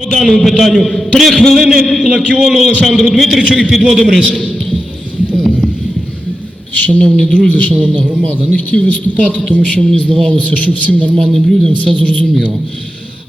По даному питанню три хвилини Лакіону Олександру Дмитричу і підводимо риск. Шановні друзі, шановна громада, не хотів виступати, тому що мені здавалося, що всім нормальним людям все зрозуміло.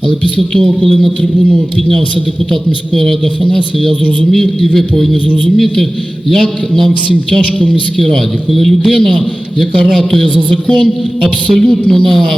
Але після того, коли на трибуну піднявся депутат міської ради Афанасів, я зрозумів, і ви повинні зрозуміти, як нам всім тяжко в міській раді, коли людина, яка ратує за закон, абсолютно на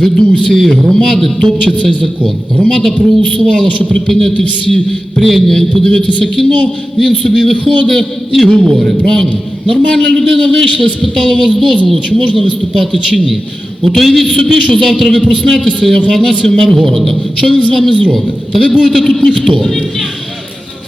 виду усієї громади топче цей закон. Громада проголосувала, щоб припинити всі прення і подивитися кіно. Він собі виходить і говорить, правильно? Нормальна людина вийшла і спитала вас дозволу, чи можна виступати, чи ні. От уявіть собі, що завтра ви проснетеся, і Афанасів мер города. Що він з вами зробить? Та ви будете тут ніхто.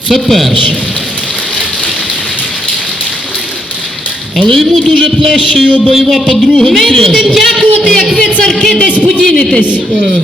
Це перше. Але йому дуже плеще його бойова подруга. Ми будемо дякувати, як ви царки десь подінетесь. Е,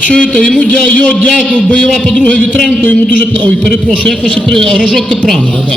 Чуєте, йому дя, його дякую, бойова подруга Вітренко, йому дуже Ой, перепрошую, як ваше при Рожок Капранова, да.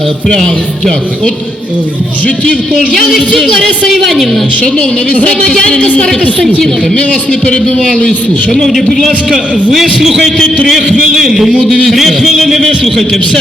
Е, Прямо дякую. От е, в житті в кожного. Я Лисюк Лариса Іванівна. Шановна, ви Громадянка Старокостянтинова. послухайте. Ми вас не перебивали і слухали. Шановні, будь ласка, вислухайте три хвилини. Тому дивіться. Три хвилини вислухайте. Все.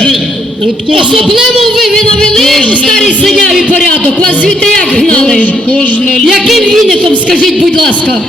От кожна, Особливо ви, ви навели у старій синяві порядок. Вас звідти як гнали? кож- кожна людина- Яким віником, скажіть, будь ласка?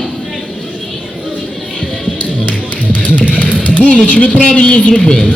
Булич, ви правильно зробили.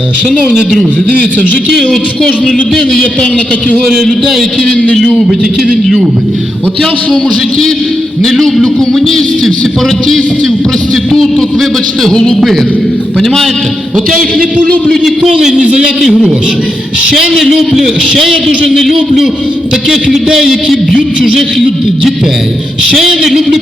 Е, Шановні друзі, дивіться, в житті от в кожної людини є певна категорія людей, які він не любить, які він любить. От я в своєму житті не люблю комуністів, сепаратистів, проституток, вибачте, голубих. Понімаєте? От я їх не полюблю ніколи ні за які гроші. Ще не люблю, ще я дуже не люблю таких людей, які б'ють чужих люд- дітей. Ще я не люблю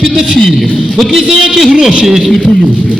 педофілів. От ні за які гроші я їх не полюблю.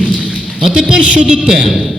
А тепер щодо теми.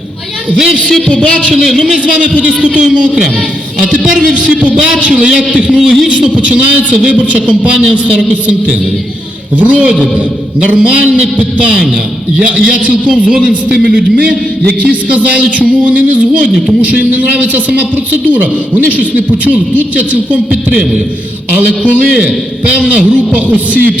Ви всі побачили, ну ми з вами подискутуємо окремо. А тепер ви всі побачили, як технологічно починається виборча кампанія в Старокостянтинові. Вроді би, нормальне питання. Я, я цілком згоден з тими людьми, які сказали, чому вони не згодні, тому що їм не нравиться сама процедура. Вони щось не почули. Тут я цілком підтримую. Але коли певна група осіб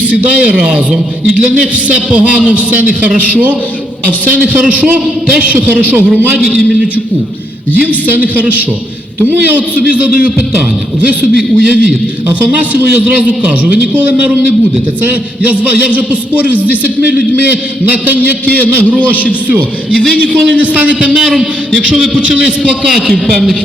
сідає разом, і для них все погано, все нехорошо, а все нехорошо те, що хорошо громаді і Мельничуку. Їм все нехорошо. Тому я от собі задаю питання. Ви собі уявіть, Афанасьєву я зразу кажу, ви ніколи мером не будете. Це я, я вже поспорив з десятьми людьми на коньяки, на гроші, все. І ви ніколи не станете мером, якщо ви почали з плакатів певних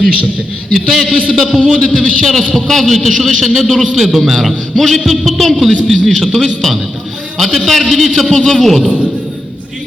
вішати. І те, як ви себе поводите, ви ще раз показуєте, що ви ще не доросли до мера. Може, потім колись пізніше, то ви станете. А тепер дивіться по заводу.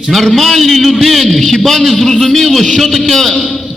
Нормальній людині хіба не зрозуміло, що таке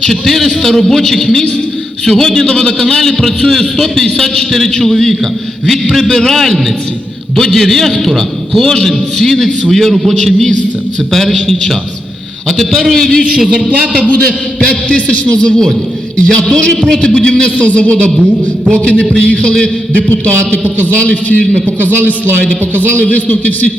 400 робочих місць? Сьогодні на водоканалі працює 154 чоловіка. Від прибиральниці до директора кожен цінить своє робоче місце в теперішній час. А тепер уявіть, що зарплата буде 5 тисяч на заводі. І я теж проти будівництва заводу був, поки не приїхали депутати, показали фільми, показали слайди, показали висновки всіх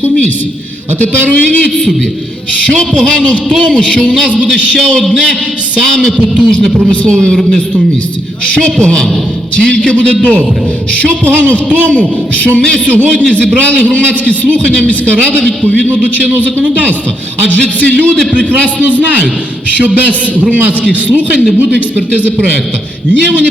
комісій. А тепер уявіть собі, що погано в тому, що у нас буде ще одне саме потужне промислове виробництво в місті. Що погано? Тільки буде добре. Що погано в тому, що ми сьогодні зібрали громадські слухання міська рада відповідно до чинного законодавства. Адже ці люди прекрасно знають, що без громадських слухань не буде експертизи проекту. Ні, вони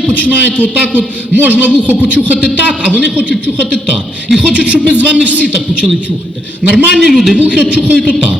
починають отак, от можна вухо почухати так, а вони хочуть чухати так. І хочуть, щоб ми з вами всі так почали чухати. Нормальні люди вухо чухають отак.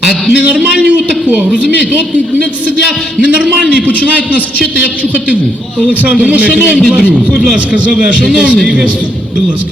А ненормальні отако, розумієте, от не сидять ненормальні і починають нас вчити, як чухати вухо. Олександр Тому, шановні будь ласка, друзі, будь ласка, завершуйте Шановні свій друзі. виступ. Будь ласка.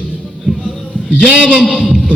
Я вам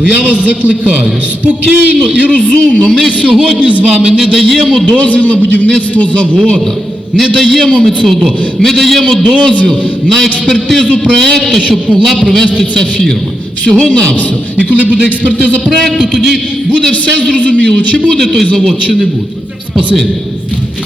я вас закликаю спокійно і розумно. Ми сьогодні з вами не даємо дозвіл на будівництво завода. Не даємо ми цього дозволу. Ми даємо дозвіл на експертизу проекту, щоб могла провести ця фірма. Всього навсього. І коли буде експертиза проекту, тоді буде все зрозуміло, чи буде той завод, чи не буде. Спасибі.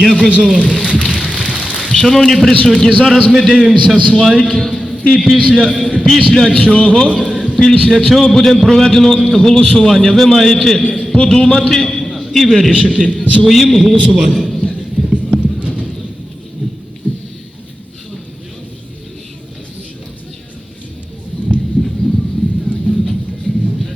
Дякую за увагу. Шановні присутні, зараз ми дивимося слайд, і після, після цього, після цього буде проведено голосування. Ви маєте подумати і вирішити своїм голосуванням.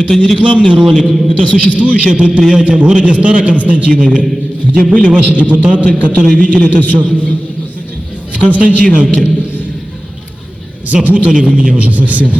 Это не рекламный ролик, это существующее предприятие в городе Староконстантинове, где были ваши депутаты, которые видели это все в Константиновке. Запутали вы меня уже совсем.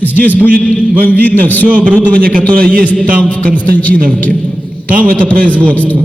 Здесь будет вам видно все оборудование, которое есть там, в Константиновке. Там это производство.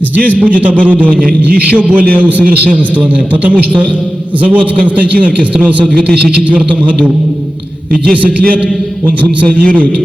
Здесь будет оборудование еще более усовершенствованное, потому что завод в Константиновке строился в 2004 году. И 10 лет он функционирует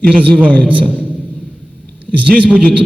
и развивается. Здесь будет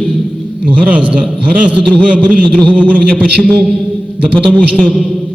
ну, гораздо, гораздо другое оборудование, другого уровня. Почему? Да потому что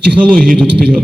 технологии идут вперед.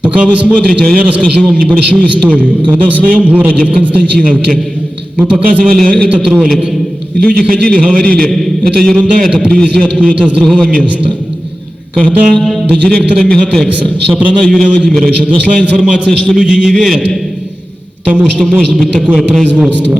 Пока вы смотрите, а я расскажу вам небольшую историю. Когда в своем городе, в Константиновке, мы показывали этот ролик, люди ходили, говорили, это ерунда, это привезли откуда-то с другого места. Когда до директора Мегатекса, Шапрана Юрия Владимировича, дошла информация, что люди не верят тому, что может быть такое производство,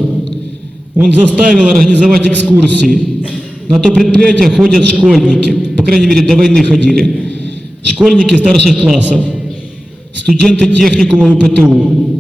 он заставил организовать экскурсии. На то предприятие ходят школьники, по крайней мере, до войны ходили. Школьники старших классов студенты техникума ПТУ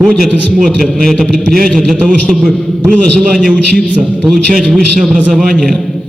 ходят и смотрят на это предприятие для того, чтобы было желание учиться, получать высшее образование,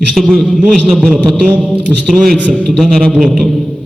и чтобы можно было потом устроиться туда на работу.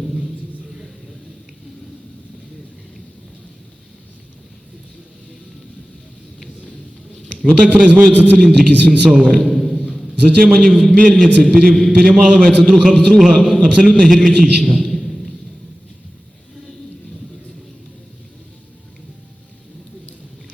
Вот так производятся цилиндрики свинцовые. Затем они в мельнице пере- перемалываются друг об друга абсолютно герметично.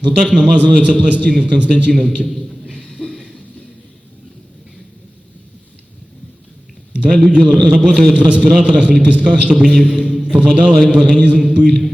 Вот так намазываются пластины в Константиновке. Да, люди работают в респираторах, в лепестках, чтобы не попадала им в организм пыль.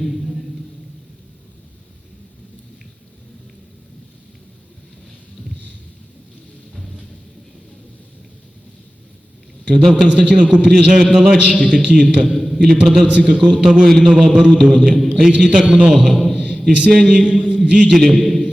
Когда в Константиновку приезжают наладчики какие-то или продавцы какого- того или иного оборудования, а их не так много, и все они видели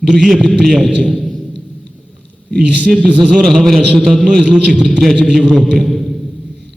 другие предприятия, и все без зазора говорят, что это одно из лучших предприятий в Европе.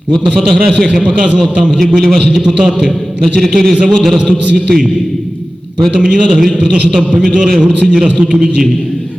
Вот на фотографиях я показывал там, где были ваши депутаты, на территории завода растут цветы. Поэтому не надо говорить про то, что там помидоры и огурцы не растут у людей.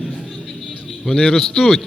Вони ростуть.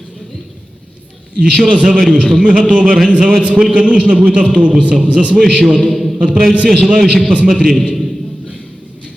Еще раз говорю, что мы готовы организовать сколько нужно будет автобусов за свой счет, отправить всех желающих посмотреть.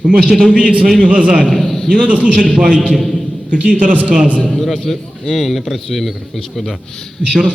Вы можете это увидеть своими глазами. Не надо слушать байки, какие-то рассказы. Ну раз ви. М, не працює мікрофон, шкода. Еще раз.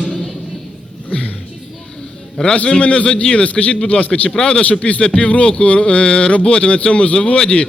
Раз ви мене заділи, скажіть, будь ласка, чи правда, що після півроку е, роботи на цьому заводі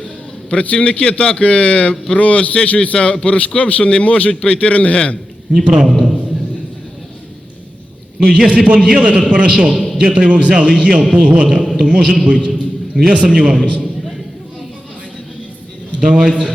працівники так е, просичуються порошком, що не можуть пройти рентген? Неправда. Ну, если бы он ел этот порошок, где-то его взял и ел полгода, то может быть. Но я сомневаюсь. Давайте.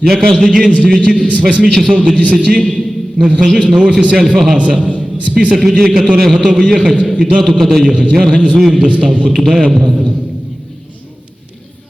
Я каждый день с, 9, с 8 часов до 10 нахожусь на офисе Альфа-Газа. Список людей, которые готовы ехать, и дату, когда ехать. Я организую им доставку туда и обратно.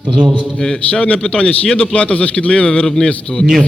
Пожалуйста. Ще одне питання: чи є доплата за шкідливе виробництво? Нет,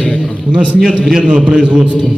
у нас нет вредного производства.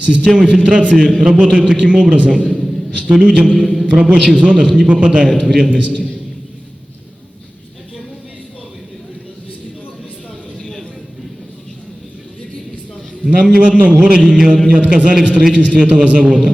Системы фильтрации работают таким образом, что людям в рабочих зонах не попадает вредности. Нам ни в одном городе не, не отказали в строительстве этого завода.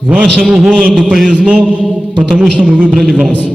Вашему городу повезло, потому что мы выбрали вас.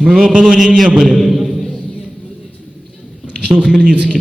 Мы в Оболоне не были. Что в Хмельницке?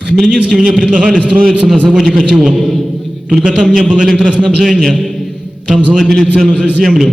В Хмельницке мне предлагали строиться на заводе «Котион». Только там не было электроснабжения, там залобили цену за землю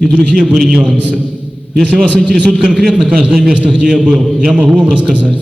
и другие были нюансы. Если вас интересует конкретно каждое место, где я был, я могу вам рассказать.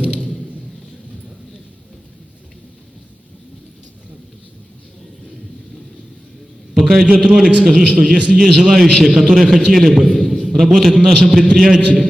Пока идет ролик, скажу, что если есть желающие, которые хотели бы работать на нашем предприятии,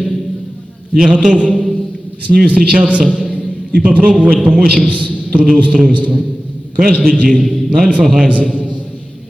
я готов с ними встречаться и попробовать помочь им с трудоустройством. Каждый день на Альфа-Газе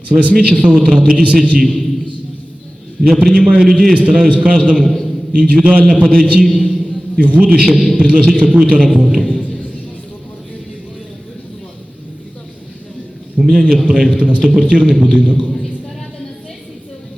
с 8 часов утра до 10. Я принимаю людей и стараюсь каждому индивидуально подойти и в будущем предложить какую-то работу. У меня нет проекта на 100-квартирный будинок.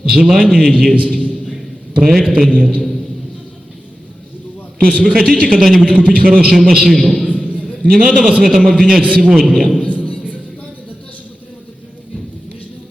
Желание есть, проекта нет. То есть вы хотите когда-нибудь купить хорошую машину? Не надо вас в этом обвинять сегодня.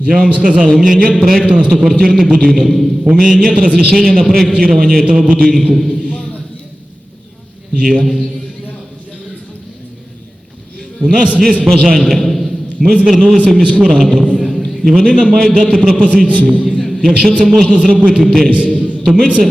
Я вам сказал, у меня нет проекта на 100-квартирный будинок. У меня нет разрешения на проектирование этого будинку. Є. У нас є бажання. Ми звернулися в міську раду, і вони нам мають дати пропозицію. Якщо це можна зробити десь, то ми це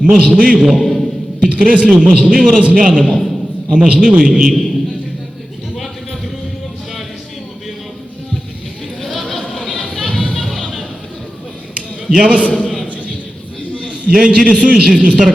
можливо, підкреслюю, можливо розглянемо, а можливо і ні. Я вас... Я интересуюсь жизнью староконцерта.